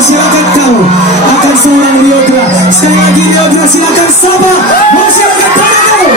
silakan kau akan seorang Liodra. Sekali lagi Liodra silakan sapa. Silakan kau.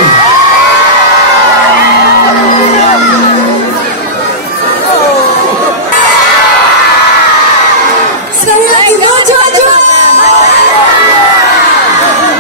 Sekali lagi maju maju.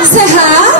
Sehat?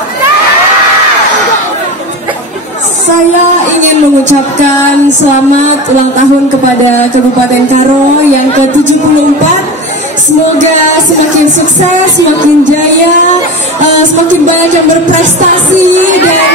Saya ingin mengucapkan selamat ulang tahun kepada Kabupaten Karo yang ke-74. Semoga semakin sukses, semakin jaya, uh, semakin banyak yang berprestasi dan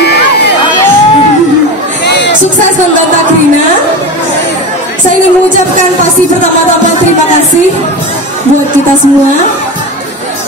sukses membantah Krina. Saya ingin mengucapkan pasti pertama-tama terima kasih buat kita semua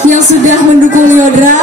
yang sudah mendukung Liodra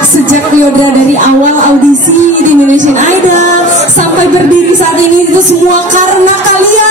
sejak Liodra dari awal audisi di Indonesian Idol sampai berdiri saat ini itu semua karena kalian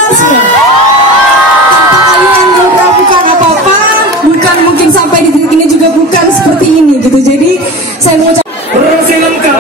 gitu. Jadi saya mau Rose lengkap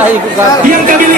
yang kami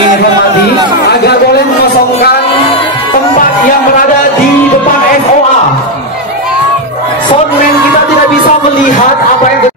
dihormati iya, iya, iya. agar boleh mengosongkan tempat yang berada di depan FOA. Soundman kita tidak bisa melihat apa yang